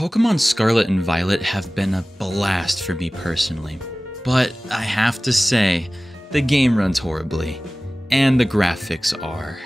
Pokemon Scarlet and Violet have been a blast for me personally, but I have to say, the game runs horribly, and the graphics are.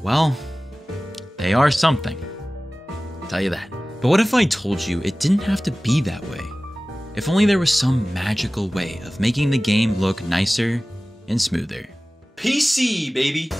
well, they are something. I'll tell you that. But what if I told you it didn't have to be that way? If only there was some magical way of making the game look nicer and smoother. PC, baby!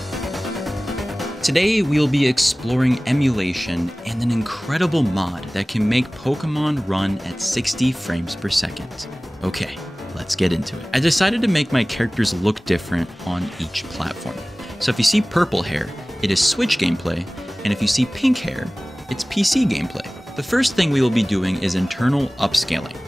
Today we'll be exploring emulation and an incredible mod that can make Pokemon run at 60 frames per second. Okay, let's get into it. I decided to make my characters look different on each platform. So if you see purple hair, it is Switch gameplay, and if you see pink hair, it's PC gameplay. The first thing we will be doing is internal upscaling.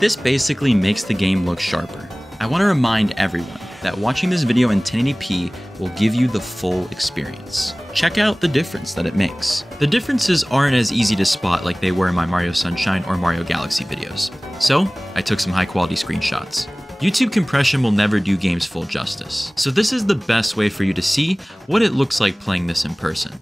This basically makes the game look sharper. I want to remind everyone that watching this video in 1080p will give you the full experience. Check out the difference that it makes. The differences aren't as easy to spot like they were in my Mario Sunshine or Mario Galaxy videos. So, I took some high quality screenshots. YouTube compression will never do games full justice, so this is the best way for you to see what it looks like playing this in person.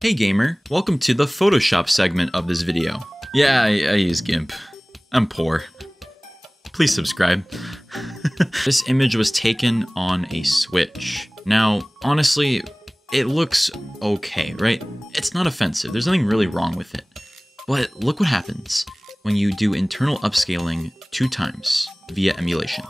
Hey gamer, welcome to the Photoshop segment of this video. Yeah, I, I use GIMP. I'm poor. Please subscribe. this image was taken on a Switch. Now, honestly, it looks okay, right? It's not offensive, there's nothing really wrong with it. But look what happens when you do internal upscaling two times via emulation.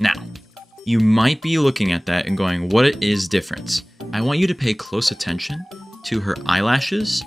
Now, you might be looking at that and going, what is different? I want you to pay close attention to her eyelashes,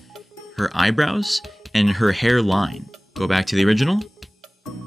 her eyebrows, and her hairline. Go back to the original.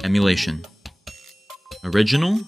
Emulation. Original.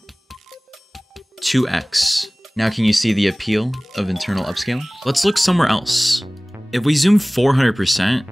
2x. Now can you see the appeal of internal upscaling? Let's look somewhere else. If we zoom 400%,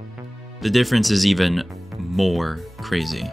the difference is even more crazy.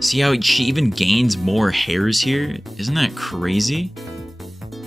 See how she even gains more hairs here? Isn't that crazy?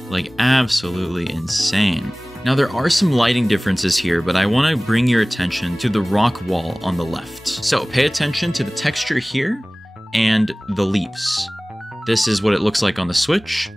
Like, absolutely insane. Now, there are some lighting differences here, but I want to bring your attention to the rock wall on the left. So, pay attention to the texture here and the leaves. This is what it looks like on the Switch.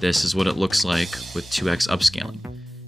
This is what it looks like with 2x upscaling.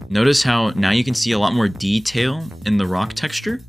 Notice how now you can see a lot more detail in the rock texture,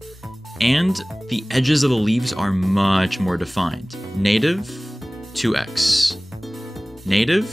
and the edges of the leaves are much more defined. Native, 2x. Native,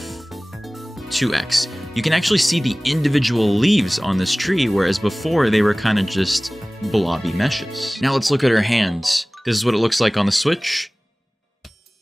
2x. You can actually see the individual leaves on this tree, whereas before they were kind of just blobby meshes. Now let's look at her hands. This is what it looks like on the Switch.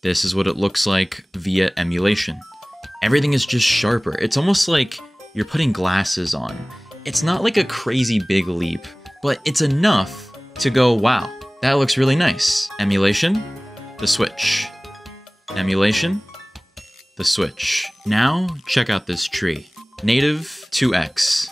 This is what it looks like via emulation. Everything is just sharper. It's almost like you're putting glasses on. It's not like a crazy big leap, but it's enough to go, wow, that looks really nice. Emulation, the Switch. Emulation, the Switch. Now, check out this tree. Native 2x.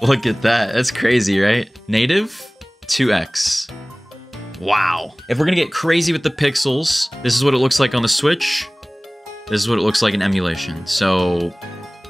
Look at that. That's crazy, right? Native 2x. Wow. If we're gonna get crazy with the pixels, this is what it looks like on the Switch. This is what it looks like in emulation. So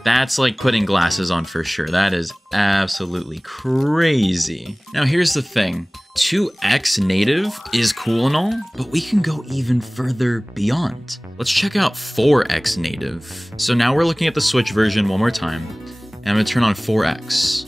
that's like putting glasses on for sure. That is absolutely crazy. Now here's the thing. 2x native is cool and all, but we can go even further beyond. Let's check out 4x native. So now we're looking at the Switch version one more time, and I'm gonna turn on 4x.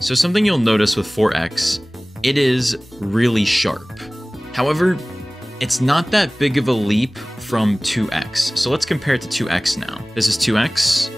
So something you'll notice with 4x, it is really sharp. However, it's not that big of a leap from 2x. So let's compare it to 2x now. This is 2x,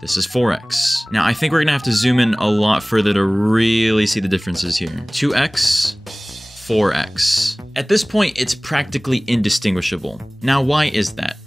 this is 4x. Now, I think we're gonna have to zoom in a lot further to really see the differences here. 2x, 4x. At this point, it's practically indistinguishable. Now, why is that?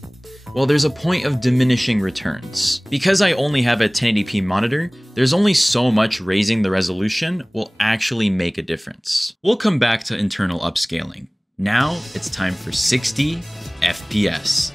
Well, there's a point of diminishing returns. Because I only have a 1080p monitor, there's only so much raising the resolution will actually make a difference. We'll come back to internal upscaling. Now, it's time for 60 FPS.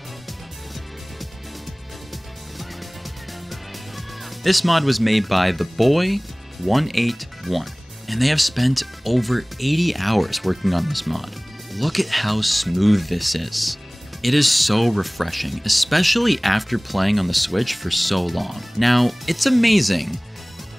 This mod was made by The Boy 181, and they have spent over 80 hours working on this mod. Look at how smooth this is. It is so refreshing, especially after playing on the Switch for so long. Now, it's amazing,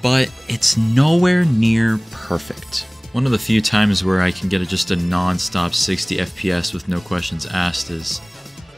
but it's nowhere near perfect. One of the few times where I can get just a non-stop 60 FPS with no questions asked is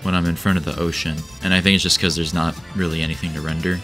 when I'm in front of the ocean, and I think it's just because there's not really anything to render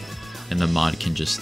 and the mod can just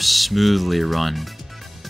smoothly run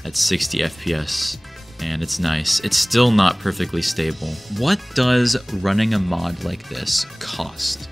at 60 FPS and it's nice. It's still not perfectly stable. What does running a mod like this cost?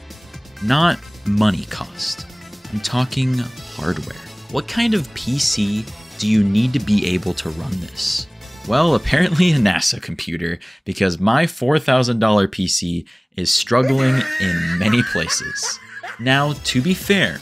Not money cost. I'm talking hardware. What kind of PC do you need to be able to run this? Well, apparently a NASA computer, because my $4,000 PC is struggling in many places. Now, to be fair,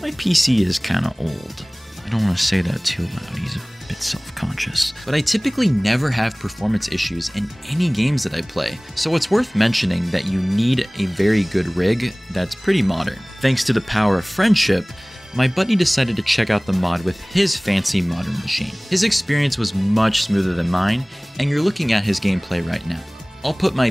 my PC is kinda old. I don't want to say that too loud, he's bit self-conscious. But I typically never have performance issues in any games that I play, so it's worth mentioning that you need a very good rig that's pretty modern. Thanks to the power of friendship, my buddy decided to check out the mod with his fancy modern machine. His experience was much smoother than mine, and you're looking at his gameplay right now. I'll put my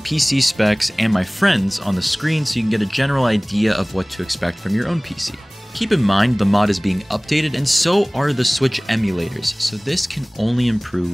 PC specs and my friends on the screen so you can get a general idea of what to expect from your own PC. Keep in mind the mod is being updated and so are the Switch emulators, so this can only improve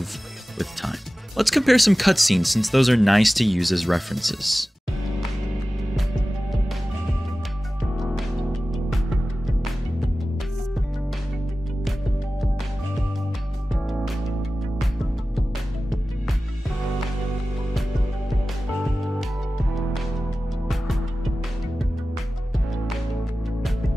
with time. Let's compare some cutscenes since those are nice to use as references.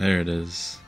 There it is.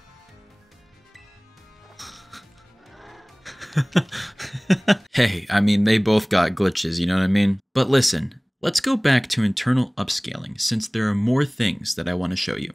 hey, I mean, they both got glitches, you know what I mean? But listen, let's go back to internal upscaling since there are more things that I want to show you.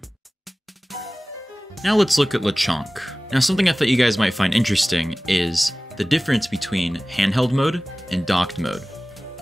Now let's look at Lechonk. Now something I thought you guys might find interesting is the difference between handheld mode and docked mode.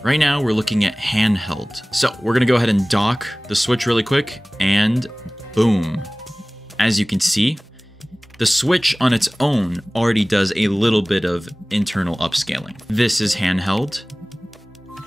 Right now we're looking at handheld. So we're gonna go ahead and dock the Switch really quick and boom. As you can see, the Switch on its own already does a little bit of internal upscaling. This is handheld,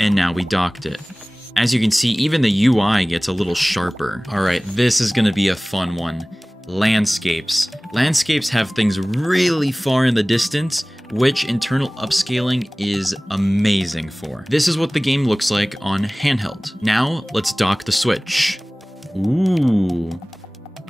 and now we docked it. As you can see, even the UI gets a little sharper. All right, this is gonna be a fun one. Landscapes. Landscapes have things really far in the distance, which internal upscaling is amazing for. This is what the game looks like on handheld. Now, let's dock the Switch. Ooh,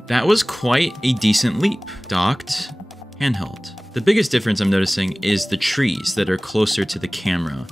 that was quite a decent leap. Docked, handheld. The biggest difference I'm noticing is the trees that are closer to the camera.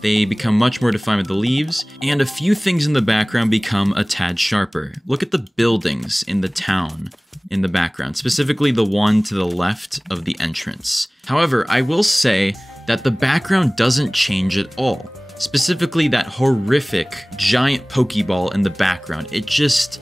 They become much more defined with the leaves, and a few things in the background become a tad sharper. Look at the buildings in the town in the background, specifically the one to the left of the entrance. However, I will say that the background doesn't change at all. Specifically that horrific giant Pokeball in the background. It just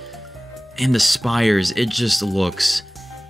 and the spires, it just looks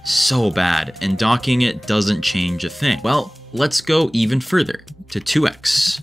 so bad, and docking it doesn't change a thing. Well, let's go even further, to 2x.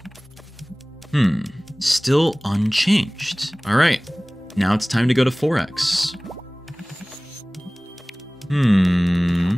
Hmm, still unchanged. Alright, now it's time to go to 4x. Hmm.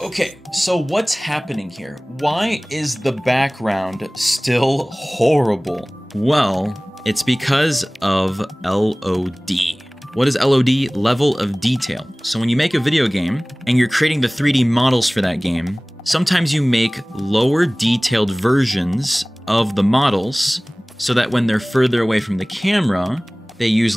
Okay, so what's happening here? Why is the background still horrible? Well, it's because of LOD. What is LOD? Level of detail. So when you make a video game and you're creating the 3D models for that game, sometimes you make lower detailed versions of the models so that when they're further away from the camera, they use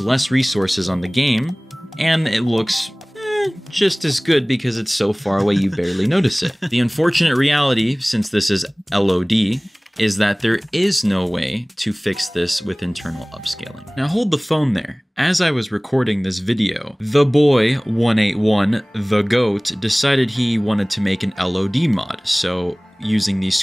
less resources on the game, and it looks eh, just as good because it's so far away you barely notice it. The unfortunate reality, since this is LOD, is that there is no way to fix this with internal upscaling. Now hold the phone there. As I was recording this video, the boy 181, the GOAT, decided he wanted to make an LOD mod. So using these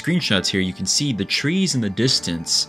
screenshots here, you can see the trees in the distance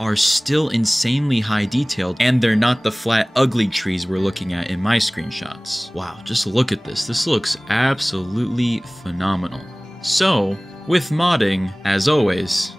are still insanely high detailed and they're not the flat ugly trees we're looking at in my screenshots. Wow, just look at this. This looks absolutely phenomenal. So, with modding, as always,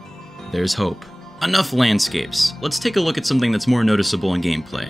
there's hope. Enough landscapes. Let's take a look at something that's more noticeable in gameplay.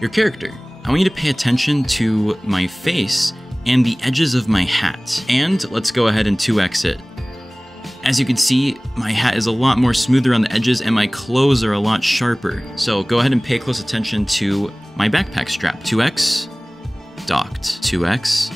Your character. I want you to pay attention to my face and the edges of my hat. And let's go ahead and 2x it. As you can see, my hat is a lot more smoother on the edges and my clothes are a lot sharper. So go ahead and pay close attention to my backpack strap. 2x, docked. 2x,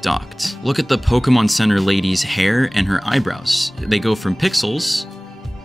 docked. Look at the Pokemon Center lady's hair and her eyebrows. They go from pixels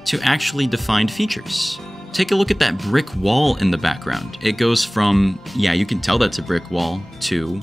to actually defined features. Take a look at that brick wall in the background. It goes from, yeah, you can tell that's a brick wall, to,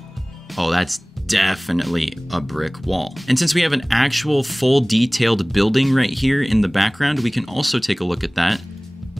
oh, that's definitely a brick wall. And since we have an actual full detailed building right here in the background, we can also take a look at that.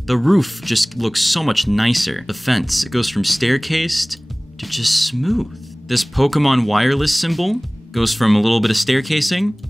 The roof just looks so much nicer. The fence, it goes from staircased to just smooth. This Pokemon wireless symbol goes from a little bit of staircasing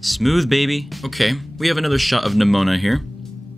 Smooth, baby. Okay, we have another shot of Nemona here.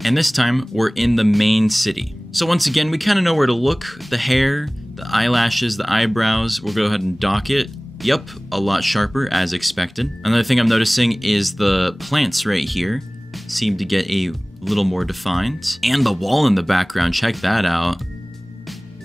And this time, we're in the main city. So once again, we kind of know where to look. The hair, the eyelashes, the eyebrows. We'll go ahead and dock it. Yup, a lot sharper as expected. Another thing I'm noticing is the plants right here seem to get a little more defined. And the wall in the background, check that out.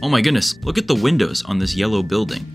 Oh my goodness, look at the windows on this yellow building.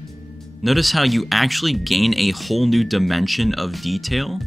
Notice how you actually gain a whole new dimension of detail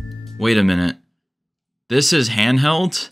Wait a minute. This is handheld?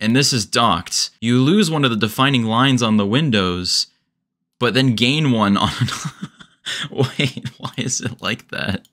And this is docked. You lose one of the defining lines on the windows, but then gain one on... Wait, why is it like that?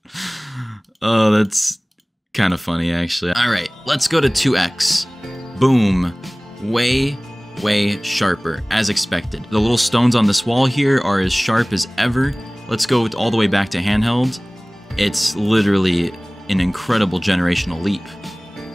Oh, that's kind of funny, actually. All right, let's go to 2x. Boom. Way, way sharper, as expected. The little stones on this wall here are as sharp as ever. Let's go all the way back to handheld. It's literally an incredible generational leap.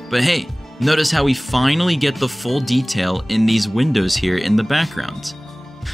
But hey, notice how we finally get the full detail in these windows here in the background.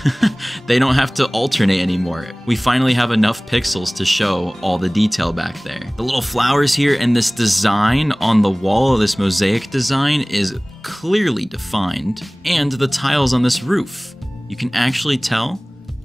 they don't have to alternate anymore. We finally have enough pixels to show all the detail back there. The little flowers here and this design on the wall, of this mosaic design, is clearly defined. And the tiles on this roof. You can actually tell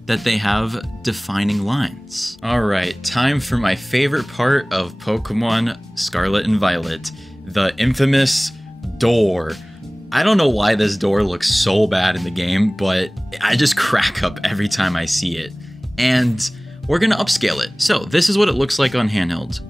that they have defining lines. Alright, time for my favorite part of Pokemon Scarlet and Violet, the infamous door. I don't know why this door looks so bad in the game, but I just crack up every time I see it. And we're gonna upscale it. So this is what it looks like on handheld.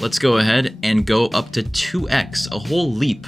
Let's go ahead and go up to 2x, a whole leap.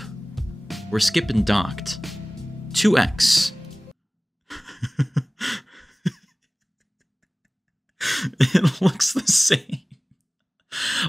We're skipping docked. 2x. it looks the same.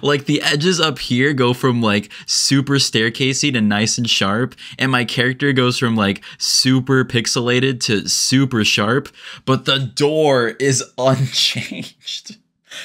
Like the edges up here go from like super staircasey to nice and sharp, and my character goes from like super pixelated to super sharp, but the door is unchanged.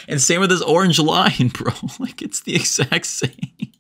And same with this orange line, bro. Like it's the exact same.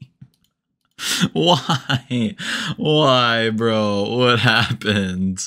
Why? Why, bro? What happened?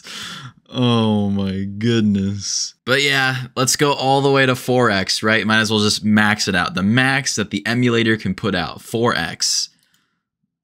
Oh my goodness. But yeah, let's go all the way to 4x, right? Might as well just max it out. The max that the emulator can put out, 4x.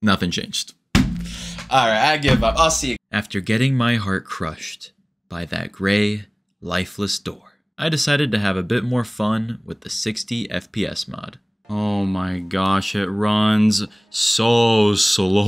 Nothing changed. All right, I give up. I'll see you. After getting my heart crushed by that gray, lifeless door, I decided to have a bit more fun with the 60 FPS mod. Oh my gosh, it runs so slow.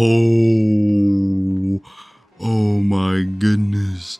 Oh my goodness.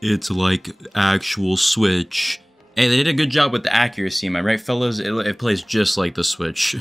It's like actual Switch. Hey, they did a good job with the accuracy, am I right, fellas? It, it plays just like the Switch.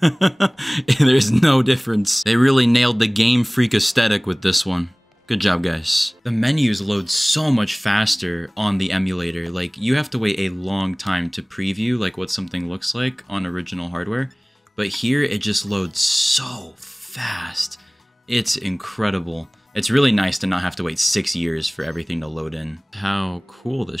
There's no difference. They really nailed the Game Freak aesthetic with this one. Good job, guys. The menus load so much faster on the emulator. Like, you have to wait a long time to preview, like, what something looks like on original hardware. But here, it just loads so fast. It's incredible It's really nice to not have to wait six years for everything to load in. How cool this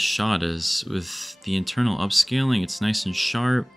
shot is with the internal upscaling. It's nice and sharp.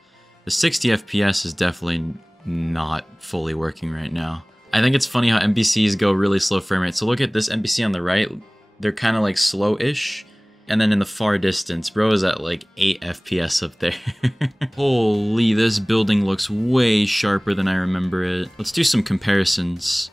The 60 FPS is definitely not fully working right now. I think it's funny how NPCs go really slow frame rate. So look at this NPC on the right. They're kind of like slow-ish. And then in the far distance, bro is at like 8 FPS up there. Holy, this building looks way sharper than I remember it. Let's do some comparisons.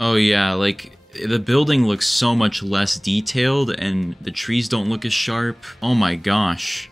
Oh yeah, like the building looks so much less detailed and the trees don't look as sharp. Oh my gosh.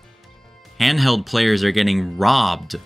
Handheld players are getting robbed.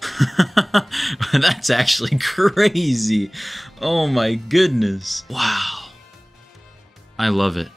That's actually crazy. Oh my goodness. Wow. I love it.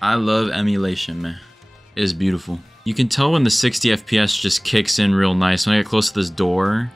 I love emulation, man. It is beautiful. You can tell when the 60 FPS just kicks in real nice. When I get close to this door,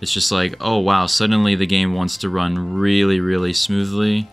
it's just like, oh wow, suddenly the game wants to run really, really smoothly.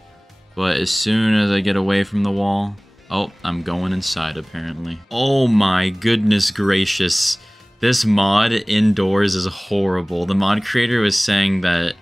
But as soon as I get away from the wall, oh, I'm going inside apparently. Oh my goodness gracious. This mod indoors is horrible. The mod creator was saying that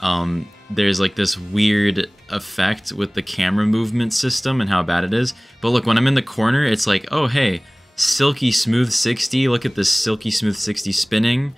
um, there's like this weird effect with the camera movement system and how bad it is. But look, when I'm in the corner, it's like, oh hey, silky smooth 60. Look at this silky smooth 60 spinning.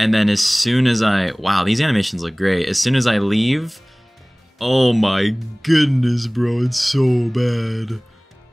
And then as soon as I... Wow, these animations look great. As soon as I leave... Oh my goodness, bro. It's so bad.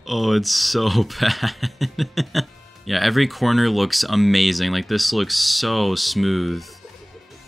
Oh, it's so bad. yeah, every corner looks amazing. Like, this looks so smooth.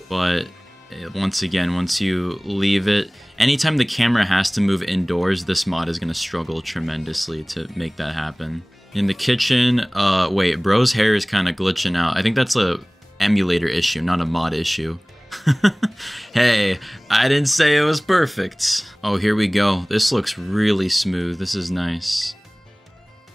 But eh, once again, once you leave it... Anytime the camera has to move indoors, this mod is going to struggle tremendously to make that happen. In the kitchen, uh, wait, bro's hair is kind of glitching out. I think that's a emulator issue, not a mod issue. hey, I didn't say it was perfect. Oh, here we go. This looks really smooth. This is nice.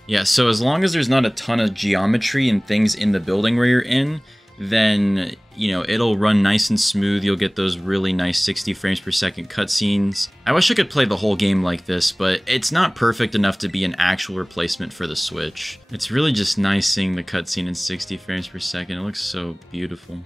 Yeah, so as long as there's not a ton of geometry and things in the building where you're in, then, you know, it'll run nice and smooth. You'll get those really nice 60 frames per second cutscenes. I wish I could play the whole game like this, but it's not perfect enough to be an actual replacement for the Switch. It's really just nice seeing the cutscene in 60 frames per second. It looks so beautiful.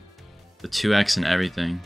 The 2x and everything.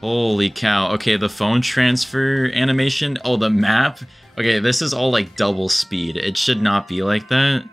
Holy cow. Okay, the phone transfer animation. Oh, the map. Okay, this is all like double speed. It should not be like that.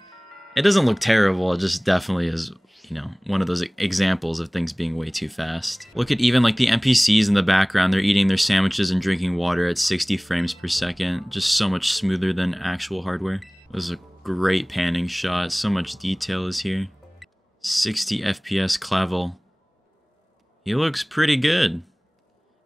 It doesn't look terrible, it just definitely is, you know, one of those examples of things being way too fast. Look at even like the NPCs in the background, they're eating their sandwiches and drinking water at 60 frames per second, just so much smoother than actual hardware. This is a great panning shot, so much detail is here. 60 FPS Clavel. He looks pretty good.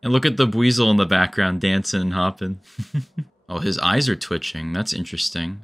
And look at the Buizel in the background dancing and hopping. oh, his eyes are twitching. That's interesting.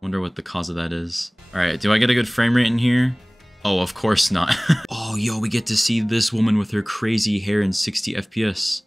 Wonder what the cause of that is. Alright, do I get a good frame rate in here? Oh, of course not. oh, yo, we get to see this woman with her crazy hair in 60 FPS.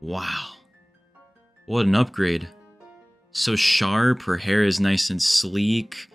Wow. What an upgrade. So sharp, her hair is nice and sleek.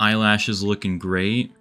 Eyelashes looking great.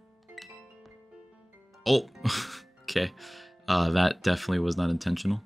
Oh, okay. Uh, that definitely was not intentional.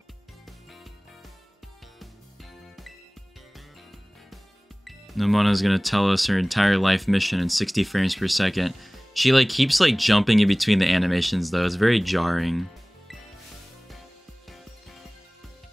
Nemona's gonna tell us her entire life mission in 60 frames per second. She like keeps like jumping in between the animations though. It's very jarring.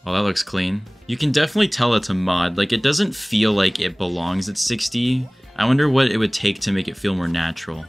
Oh, that looks clean. You can definitely tell it's a mod. Like, it doesn't feel like it belongs at 60. I wonder what it would take to make it feel more natural.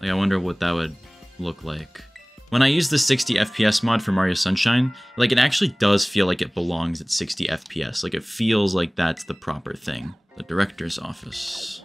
Like, I wonder what that would look like. When I use the 60 FPS mod for Mario Sunshine, like, it actually does feel like it belongs at 60 FPS. Like, it feels like that's the proper thing the director's office.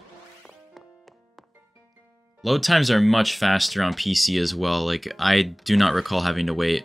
Load times are much faster on PC as well. Like, I do not recall having to wait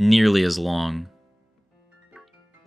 nearly as long.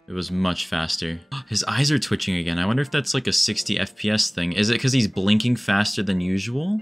It was much faster. His eyes are twitching again. I wonder if that's like a 60 FPS thing. Is it because he's blinking faster than usual?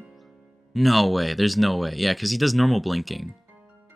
No way. There's no way. Yeah, because he does normal blinking.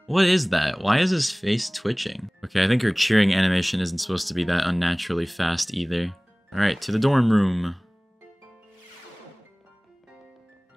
What is that? Why is his face twitching? Okay, I think her cheering animation isn't supposed to be that unnaturally fast either. Alright, to the dorm room.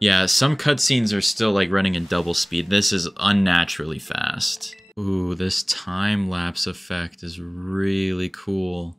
Yeah, some cutscenes are still like running in double speed. This is unnaturally fast. Ooh, this time-lapse effect is really cool.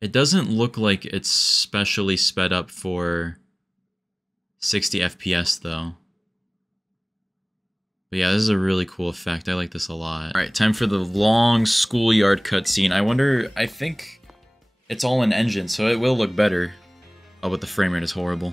It doesn't look like it's specially sped up for 60 FPS though. But yeah, this is a really cool effect. I like this a lot. All right, time for the long schoolyard cutscene. I wonder, I think it's all in engine, so it will look better. Oh, but the frame rate is horrible,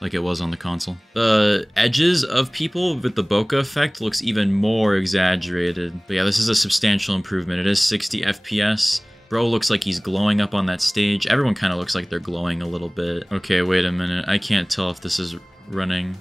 like it was on the console. The edges of people with the bokeh effect looks even more exaggerated. But yeah, this is a substantial improvement. It is 60 FPS. Bro looks like he's glowing up on that stage. Everyone kind of looks like they're glowing a little bit. Okay, wait a minute. I can't tell if this is running.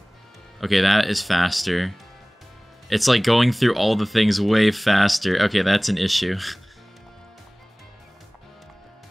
Okay, that is faster. It's like going through all the things way faster. Okay, that's an issue.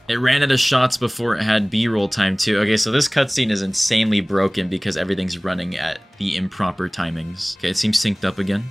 it ran out of shots before it had B-roll time too. Okay, so this cutscene is insanely broken because everything's running at the improper timings. Okay, it seems synced up again.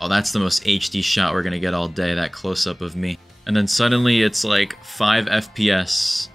Oh, that's the most HD shot we're gonna get all day, that close-up of me. And then suddenly it's like 5 FPS.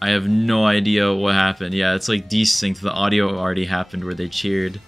I have no idea what happened. Yeah, it's like desynced. The audio already happened where they cheered.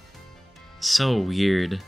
So weird.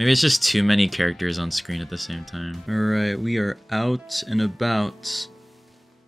Maybe it's just too many characters on screen at the same time. Alright, we are out and about.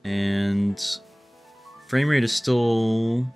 And frame rate is still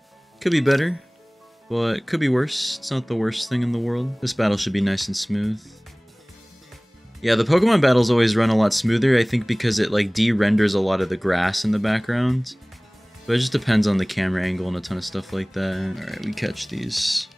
could be better, but could be worse. It's not the worst thing in the world. This battle should be nice and smooth. Yeah, the Pokemon battles always run a lot smoother, I think because it like de-renders a lot of the grass in the background. But it just depends on the camera angle and a ton of stuff like that. Alright, we catch these.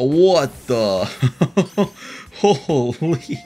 Oh, what the? Holy,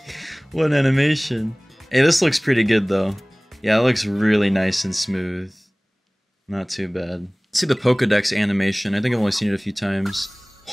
what animation. Hey, this looks pretty good though. Yeah, it looks really nice and smooth. Not too bad. Let's see the Pokedex animation. I think I've only seen it a few times.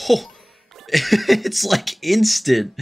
Oh, it's like instant.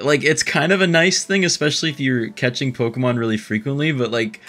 Like, it's kind of a nice thing, especially if you're catching Pokemon really frequently, but like,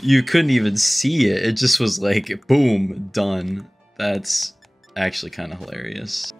you couldn't even see it. It just was like, boom, done. That's actually kind of hilarious.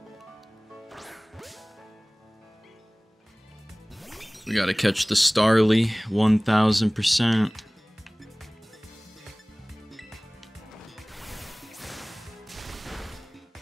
We gotta catch the Starly, 1000%.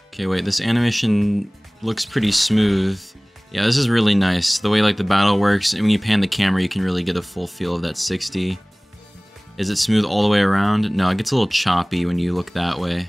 Okay, wait, this animation looks pretty smooth. Yeah, this is really nice. The way like the battle works, and when you pan the camera, you can really get a full feel of that 60. Is it smooth all the way around? No, it gets a little choppy when you look that way.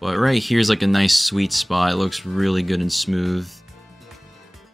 But right here's like a nice sweet spot. It looks really good and smooth.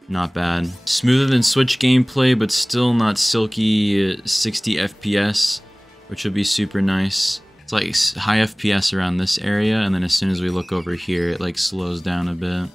Not bad. Smoother than Switch gameplay, but still not silky uh, 60 FPS, which would be super nice. It's like high FPS around this area, and then as soon as we look over here, it like slows down a bit.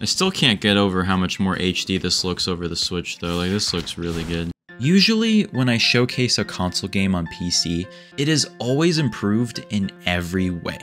I still can't get over how much more HD this looks over the Switch though, like this looks really good. Usually, when I showcase a console game on PC, it is always improved in every way.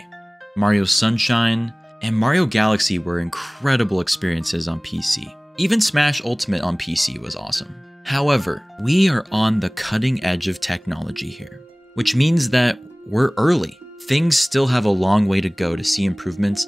Mario Sunshine, and Mario Galaxy were incredible experiences on PC. Even Smash Ultimate on PC was awesome. However, we are on the cutting edge of technology here, which means that we're early. Things still have a long way to go to see improvements,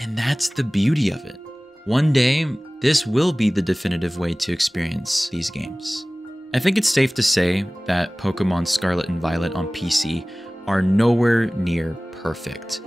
and that's the beauty of it. One day, this will be the definitive way to experience these games. I think it's safe to say that Pokemon Scarlet and Violet on PC are nowhere near perfect,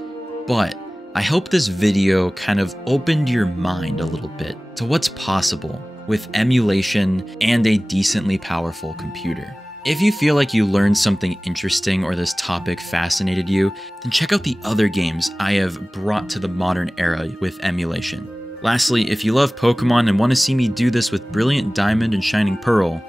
but I hope this video kind of opened your mind a little bit to what's possible with emulation and a decently powerful computer. If you feel like you learned something interesting or this topic fascinated you, then check out the other games I have brought to the modern era with emulation. Lastly, if you love Pokemon and want to see me do this with Brilliant Diamond and Shining Pearl,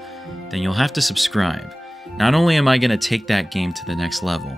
then you'll have to subscribe. Not only am I going to take that game to the next level,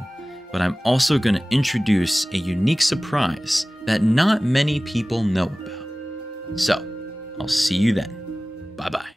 but I'm also going to introduce a unique surprise that not many people know about. So, I'll see you then. Bye bye.